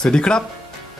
สวัสดีครับ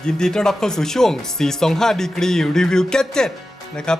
ยินดีต้อนรับเข้าสู่ช่วง 425 ดีกรีรีวิวแกจ็ตนะครับ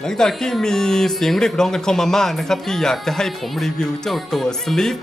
หลังจากที่มีเสียงเรียกร้องกันเข้ามามากนะครับ ที่อยากจะให้ผมรีวิวเจ้าตัว Sleep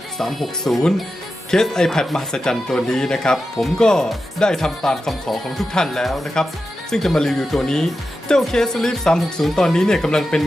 360 เคส iPad มหัศจรรย์ตัวนี้นะครับ ผมก็ได้ทำตามคำขอของทุกท่านแล้วนะครับ ซึ่งจะมารีวิวตัวนี้ เจ้าเคส Sleep 360 ตอนนี้เนี่ยกำลังเป็น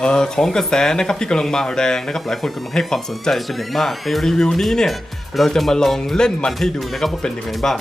ออของกระแสนะครับที่กำลังมาแรงนะครับหลายคนกำลังให้ความสนใจเป็นอย่างมาก ในรีวิวนี้เนี่ยเราจะมาลองเล่นมันให้ดูนะครับว่าเป็นยังไงบ้าง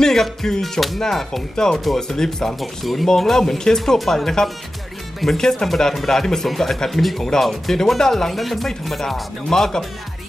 นี่ครับคือโฉมหน้าของเจ้าตัว Slip 360 มองแล้วเหมือนเคสทั่วไปนะครับ เหมือนเคสธรรมดาธรรมดาที่มาสวมกับ iPad mini ของเราเพียงแต่ว่าด้านหลังนั้นมันไม่ธรรมดา มันมากับ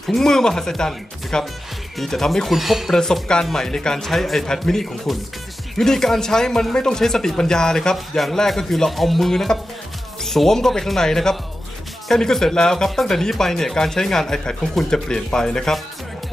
ถุงมือมหัศจรรย์นะครับที่จะทำให้คุณพบประสบการณ์ใหม่ในการใช้ iPad mini ของคุณ วิธีการใช้มันไม่ต้องใช้สติปัญญาเลยครับ อย่างแรกก็คือเราเอามือนะครับ สวมเข้าไปข้างในนะครับ แค่นี้ก็เสร็จแล้วครับ ตั้งแต่นี้ไปเนี่ยการใช้งาน iPad ของคุณจะเปลี่ยนไปนะครับ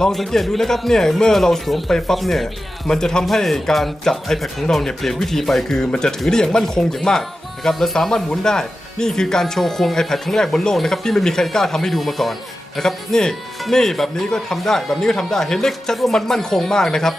ลองสังเกตดูนะครับเนี่ยเมื่อเราสวมไปปั๊บเนี่ยมันจะทำให้การจับ iPad ของเราเนี่ยเปลี่ยนวิธีไปคือมันจะถือได้อย่างมั่นคงอย่างมากนะครับและสามารถหมุนได้ นี่คือการโชว์ควง iPad ครั้งแรกบนโลกนะครับที่ไม่มีใครกล้าทำให้ดูมาก่อนนะครับนี่นี่แบบนี้ก็ทำได้แบบนี้ก็ทำได้เห็นได้ชัดว่ามันมั่นคงมากนะครับ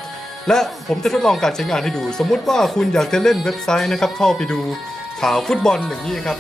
และผมจะทดลองการใช้งานให้ดู สมมุติว่าคุณอยากจะเล่นเว็บไซต์นะครับเข้าไปดูข่าวฟุตบอลอย่างนี้ครับ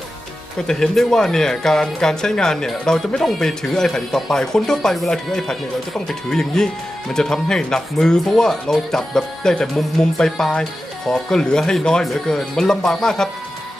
ก็จะเห็นได้ว่าเนี่ยการการใช้งานเนี่ยเราจะไม่ต้องไปถือ iPad อีกต่อไป คนทั่วไปเวลาถือ iPad เนี่ยเราจะต้องไปถืออย่างนี้ มันจะทำให้หนักมือ เพราะว่าเราจับแบบได้แต่มุมมุมปลายขอบก็เหลือให้น้อยเหลือเกิน มันลำบากมากครับ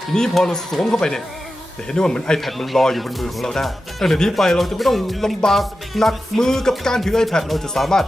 ทีนี้พอเราสวมเข้าไปเนี่ยจะเห็นได้ว่าเหมือน iPad มันลอยอยู่บนมือของเราได้ตั้งแต่นี้ไปเราจะไม่ต้องลำบากหนักมือกับการถือ iPad เราจะสามารถ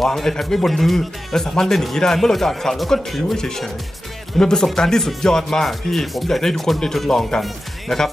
วาง iPad ไว้บนมือ และสามารถเล่นอย่างนี้ได้ เมื่อเราจะอ่านข่าวเราก็ถือไว้เฉยๆมันเป็นประสบการณ์ที่สุดยอดมากที่ผมอยากให้ทุกคนได้ทดลองกัน นะครับ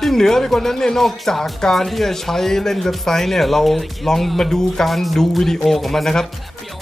ที่เหนือไปกว่านั้นเนี่ยนอกจากการที่จะใช้เล่นเว็บไซต์เนี่ยเราลองมาดูการดูวิดีโอของมันนะครับ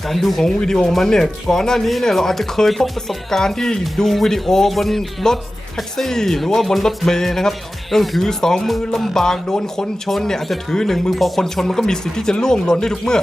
การดูของวิดีโอมันเนี่ยก่อนหน้านี้เนี่ยเราอาจจะเคยพบประสบการณ์ที่ดูวิดีโอบนรถแท็กซี่ หรือว่าบนรถเมย์นะครับต้องถือสองมือลำบากโดนคนชนเนี่ยอาจจะถือหนึ่งมือพอคนชนมันก็มีสิทธิ์ที่จะล่วงหล่นได้ทุกเมื่อ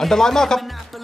อันตรายมากครับ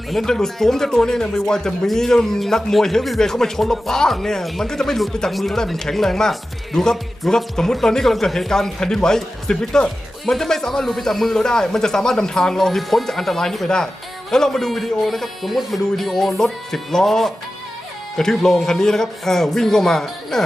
อันนั้นจะหลุดสวมเจ้าตัวนี้เนี่ยไม่ว่าจะมีนักมวยเฮฟวีเวทเข้ามาชนเราป้างเนี่ยมันก็จะไม่หลุดไปจากมือเราได้มันแข็งแรงมาก ดูครับดูครับสมมติตอนนี้กำลังเกิดเหตุการณ์แผ่นดินไหว10ลิกเตอร์มันจะไม่สามารถหลุดไปจากมือเราได้ มันจะสามารถนำทางเราให้พ้นจากอันตรายนี้ไปได้ แล้วเรามาดูวิดีโอนะครับสมมติมาดูวิดีโอรถ10ล้อกระทืบลงคันนี้นะครับอ่าวิ่งเข้ามาน่ะ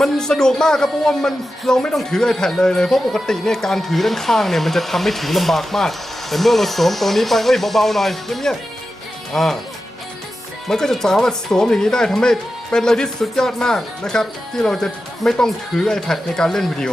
มันสะดวกมากครับเพราะว่ามันเราไม่ต้องถือ iPad เลยเลยเพราะปกติเนี่ยการถือด้านข้างเนี่ยมันจะทำให้ถือลำบากมาก แต่เมื่อเราสวมตัวนี้ไปเอ้ยเบาๆหน่อยเงียบๆอ่ามันก็จะสามารถสวมอย่างนี้ได้ทำให้เป็นอะไรที่สุดยอดมากนะครับ ที่เราจะไม่ต้องถือ iPad ในการเล่นวิดีโอ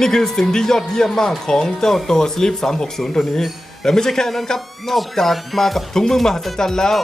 นี่คือสิ่งที่ยอดเยี่ยมมากของเจ้าตัว Sleep 360 ตัวนี้ แต่ไม่ใช่แค่นั้นครับ นอกจากมากับถุงมือมหัศจรรย์แล้ว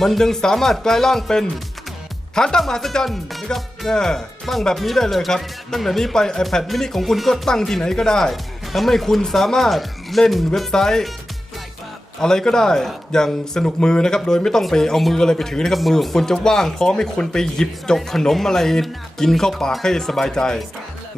มันยังสามารถกลายร่างเป็นฐานตั้งมหัศจรรย์นะครับเนี่ยตั้งแบบนี้ได้เลยครับ ตั้งแต่นี้ไป iPad mini ของคุณก็ตั้งที่ไหนก็ได้ ทำให้คุณสามารถเล่นเว็บไซต์ อะไรก็ได้อย่างสนุกมือนะครับ โดยไม่ต้องไปเอามืออะไรไปถือนะครับ มือคุณจะว่างพร้อมให้คุณไปหยิบจกขนมอะไรกินเข้าปากให้สบายใจ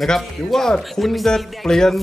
นะครับ หรือว่าคุณจะเปลี่ยน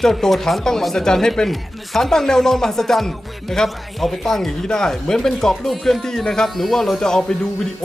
เจ้าตัวฐานตั้งมหัศจรรย์ให้เป็นฐานตั้งแนวนอนมหัศจรรย์นะครับ เอาไปตั้งอย่างนี้ได้ เหมือนเป็นกรอบรูปเคลื่อนที่นะครับ หรือว่าเราจะเอาไปดูวิดีโอ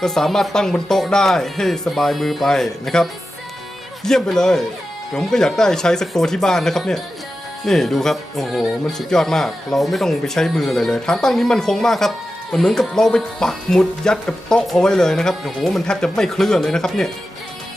ก็สามารถตั้งบนโต๊ะได้ให้สบายมือไปนะครับ เยี่ยมไปเลย ผมก็อยากได้ใช้สักตัวที่บ้านนะครับเนี่ย นี่ดูครับ โอ้โห มันสุดยอดมาก เราไม่ต้องไปใช้มืออะไรเลย ฐานตั้งนี้มันคงมากครับ มันเหมือนกับเราไปปักหมุดยัดกับโต๊ะเอาไว้เลยนะครับ โอ้โห มันแทบจะไม่เคลื่อนเลยนะครับเนี่ย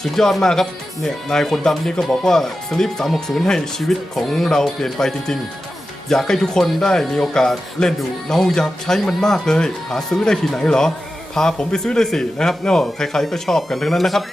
สุดยอดมากครับ เนี่ยนายคนดำนี่ก็บอกว่า Sleep 360 ให้ชีวิตของเราเปลี่ยนไปจริง ๆ อยากให้ทุกคนได้มีโอกาสเล่นดู เราอยากใช้มันมากเลย หาซื้อได้ที่ไหนเหรอ พาผมไปซื้อเลยสินะครับเนาะใครๆก็ชอบกันทั้งนั้นนะครับ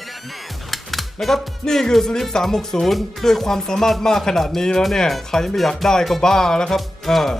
นะครับนี่คือ Sleep 360 ด้วยความสามารถมากขนาดนี้แล้วเนี่ย ใครไม่อยากได้ก็บ้าแล้วครับอ่า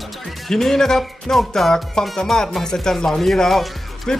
ทีนี้นะครับนอกจากความสามารถมหัศจรรย์เหล่านี้แล้ว Sleep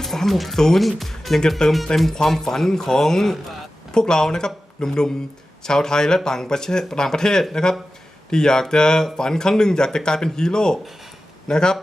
360 ยังจะเติมเต็มความฝันของพวกเรานะครับหนุ่มๆชาวไทยและต่างประเทศต่างประเทศนะครับ ที่อยากจะฝันครั้งหนึ่งอยากจะกลายเป็นฮีโร่นะครับ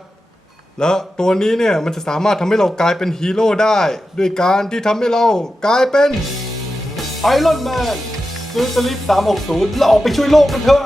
แล้วตัวนี้เนี่ยมันจะสามารถทำให้เรากลายเป็นฮีโร่ได้ ด้วยการที่ทำให้เรากลายเป็น ไอรอนแมนซื้อสลิป 360 แล้วออกไปช่วยโลกกันเถอะ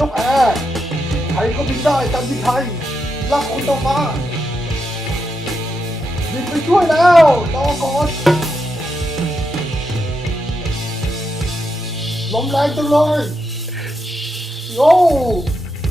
นกแอร์ไทยก็บินได้ตามที่ไทย รักคุณต่อมาบินไปช่วยแล้ว รอก่อนลมแรงจังเลยโอ้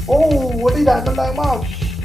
โอ้วันนี้แดดมันแรงมาก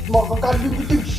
เหมาะกับการบินจริงๆ